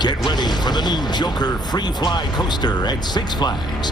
Get ready for the new Joker Free Fly Coaster at Six Flags.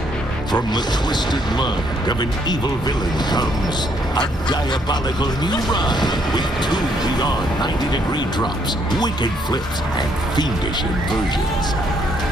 From the twisted mind of an evil villain comes a diabolical new ride with two beyond 90 degree drops, wicked flips, and fiendish inversions.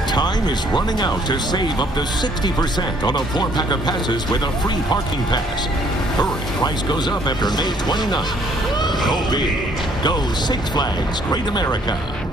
Time is running out to save up to 60% on a four pack of passes with a free parking pass. Hurry, price goes up after May 29th. Go big. Go Six Flags Great America.